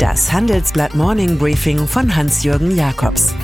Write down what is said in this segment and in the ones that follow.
Das Handelsblatt Morning Briefing von Hans-Jürgen Jakobs.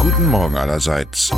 Guten Morgen allerseits.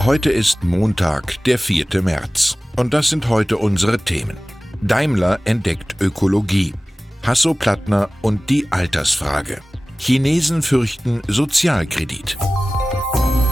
Heute ist Montag, der 4. März. Und das sind heute unsere Themen. Daimler entdeckt Ökologie. Hasso Plattner und die Altersfrage. Chinesen fürchten Sozialkredit.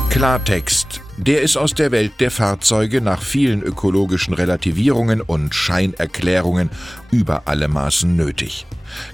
Klartext. Der ist aus der Welt der Fahrzeuge nach vielen ökologischen Relativierungen und Scheinerklärungen über alle Maßen nötig.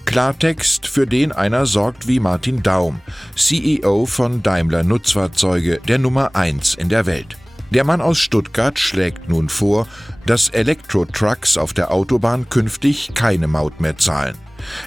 Klartext, für den einer sorgt wie Martin Daum, CEO von Daimler Nutzfahrzeuge, der Nummer 1 in der Welt. Der Mann aus Stuttgart schlägt nun vor, dass Elektro-Trucks auf der Autobahn künftig keine Maut mehr zahlen.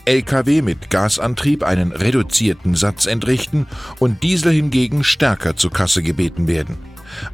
Lkw mit Gasantrieb einen reduzierten Satz entrichten und Diesel hingegen stärker zur Kasse gebeten werden.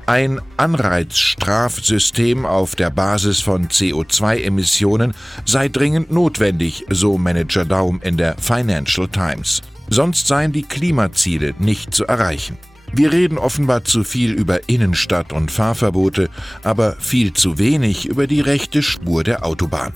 Ein Anreizstrafsystem auf der Basis von CO2-Emissionen sei dringend notwendig, so Manager Daum in der Financial Times. Sonst seien die Klimaziele nicht zu erreichen. Wir reden offenbar zu viel über Innenstadt und Fahrverbote, aber viel zu wenig über die rechte Spur der Autobahn.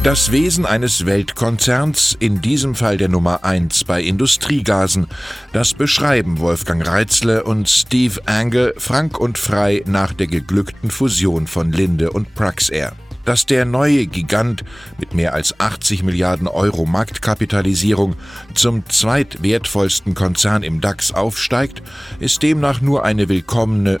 Das Wesen eines Weltkonzerns, in diesem Fall der Nummer 1 bei Industriegasen, das beschreiben Wolfgang Reitzle und Steve Angle frank und frei nach der geglückten Fusion von Linde und Praxair. Dass der neue Gigant mit mehr als 80 Milliarden Euro Marktkapitalisierung zum zweitwertvollsten Konzern im DAX aufsteigt, ist demnach nur eine willkommene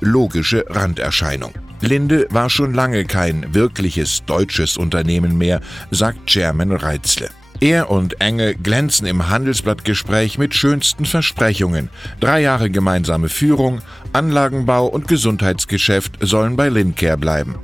logische Randerscheinung. Linde war schon lange kein wirkliches deutsches Unternehmen mehr, sagt Chairman Reitzle. Er und Enge glänzen im Handelsblattgespräch mit schönsten Versprechungen. Drei Jahre gemeinsame Führung, Anlagenbau und Gesundheitsgeschäft sollen bei Lincare bleiben.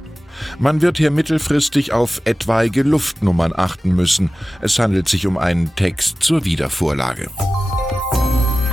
Man wird hier mittelfristig auf etwaige Luftnummern achten müssen. Es handelt sich um einen Text zur Wiedervorlage.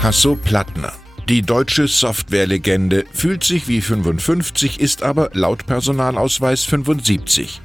Hasso Plattner die deutsche Softwarelegende fühlt sich wie 55, ist aber laut Personalausweis 75.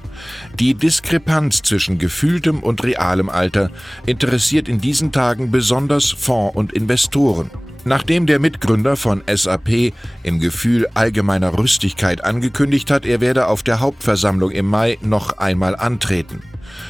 Die Diskrepanz zwischen gefühltem und realem Alter interessiert in diesen Tagen besonders Fonds und Investoren. Nachdem der Mitgründer von SAP im Gefühl allgemeiner Rüstigkeit angekündigt hat, er werde auf der Hauptversammlung im Mai noch einmal antreten.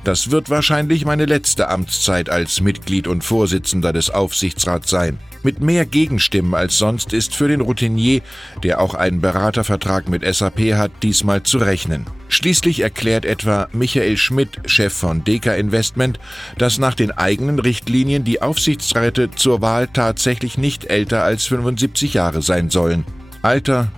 Das wird wahrscheinlich meine letzte Amtszeit als Mitglied und Vorsitzender des Aufsichtsrats sein. Mit mehr Gegenstimmen als sonst ist für den Routinier, der auch einen Beratervertrag mit SAP hat, diesmal zu rechnen. Schließlich erklärt etwa Michael Schmidt, Chef von Deka Investment, dass nach den eigenen Richtlinien die Aufsichtsräte zur Wahl tatsächlich nicht älter als 75 Jahre sein sollen. Alter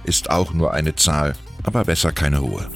ist auch nur eine Zahl, aber besser keine Ruhe.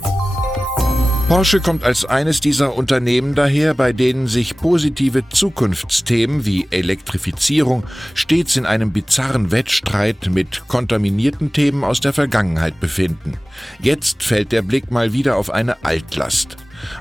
Porsche kommt als eines dieser Unternehmen daher, bei denen sich positive Zukunftsthemen wie Elektrifizierung stets in einem bizarren Wettstreit mit kontaminierten Themen aus der Vergangenheit befinden. Jetzt fällt der Blick mal wieder auf eine Altlast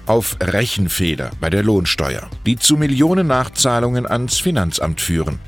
auf Rechenfehler bei der Lohnsteuer, die zu Millionen Nachzahlungen ans Finanzamt führen.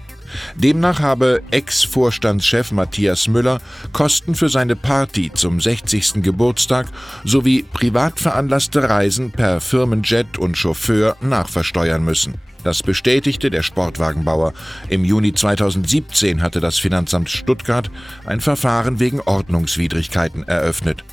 Demnach habe Ex-Vorstandschef Matthias Müller Kosten für seine Party zum 60. Geburtstag sowie privat veranlasste Reisen per Firmenjet und Chauffeur nachversteuern müssen. Das bestätigte der Sportwagenbauer. Im Juni 2017 hatte das Finanzamt Stuttgart ein Verfahren wegen Ordnungswidrigkeiten eröffnet.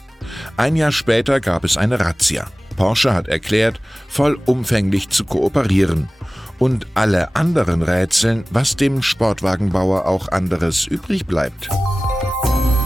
Ein Jahr später gab es eine Razzia. Porsche hat erklärt, vollumfänglich zu kooperieren und alle anderen rätseln, was dem Sportwagenbauer auch anderes übrig bleibt.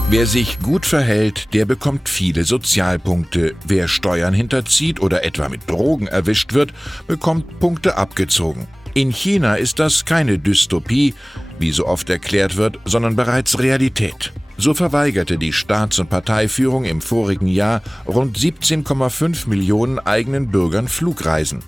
Wer sich gut verhält, der bekommt viele Sozialpunkte. Wer Steuern hinterzieht oder etwa mit Drogen erwischt wird, bekommt Punkte abgezogen. In China ist das keine Dystopie, wie so oft erklärt wird, sondern bereits Realität. So verweigerte die Staats- und Parteiführung im vorigen Jahr rund 17,5 Millionen eigenen Bürgern Flugreisen.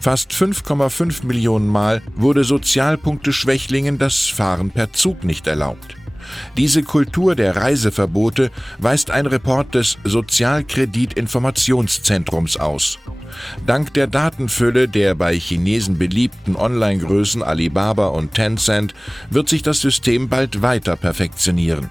Fast 5,5 Millionen Mal wurde Sozialpunkte-Schwächlingen das Fahren per Zug nicht erlaubt. Diese Kultur der Reiseverbote weist ein Report des Sozialkreditinformationszentrums aus. Dank der Datenfülle der bei Chinesen beliebten Online-Größen Alibaba und Tencent wird sich das System bald weiter perfektionieren.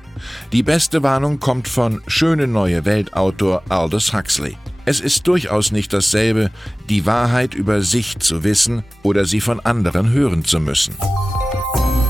Die beste Warnung kommt von Schöne neue Weltautor Aldous Huxley. Es ist durchaus nicht dasselbe, die Wahrheit über sich zu wissen oder sie von anderen hören zu müssen.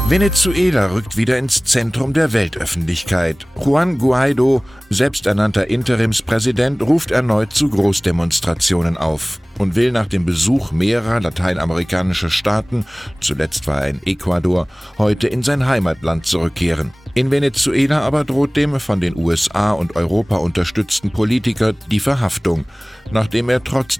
Venezuela rückt wieder ins Zentrum der Weltöffentlichkeit. Juan Guaido, selbsternannter Interimspräsident, ruft erneut zu Großdemonstrationen auf. Und will nach dem Besuch mehrerer lateinamerikanischer Staaten, zuletzt war er in Ecuador, heute in sein Heimatland zurückkehren. In Venezuela aber droht dem von den USA und Europa unterstützten Politiker die Verhaftung, nachdem er trotz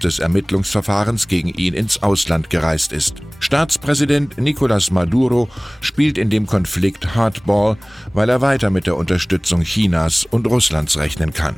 des Ermittlungsverfahrens gegen ihn ins Ausland gereist ist. Staatspräsident Nicolás Maduro spielt in dem Konflikt Hardball, weil er weiter mit der Unterstützung Chinas und Russlands rechnen kann.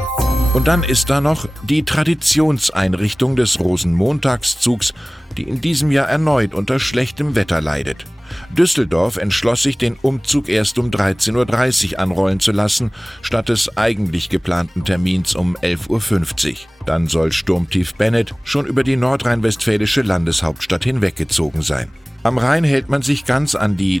Und dann ist da noch die Traditionseinrichtung des Rosenmontagszugs, die in diesem Jahr erneut unter schlechtem Wetter leidet. Düsseldorf entschloss sich, den Umzug erst um 13.30 Uhr anrollen zu lassen, statt des eigentlich geplanten Termins um 11.50 Uhr. Dann soll Sturmtief Bennett schon über die nordrhein-westfälische Landeshauptstadt hinweggezogen sein. Am Rhein hält man sich ganz an die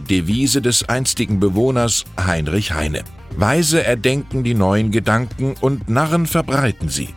Devise des einstigen Bewohners Heinrich Heine. Weise erdenken die neuen Gedanken und Narren verbreiten sie.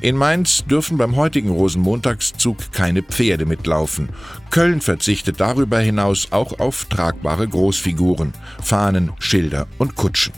In Mainz dürfen beim heutigen Rosenmontagszug keine Pferde mitlaufen. Köln verzichtet darüber hinaus auch auf tragbare Großfiguren, Fahnen, Schilder und Kutschen.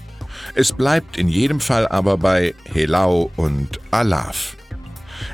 Es bleibt in jedem Fall aber bei Helau und Alaf.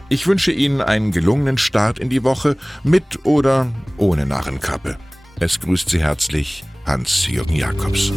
Ich wünsche Ihnen einen gelungenen Start in die Woche mit oder ohne Narrenkappe. Es grüßt Sie herzlich Hans-Jürgen Jakobs.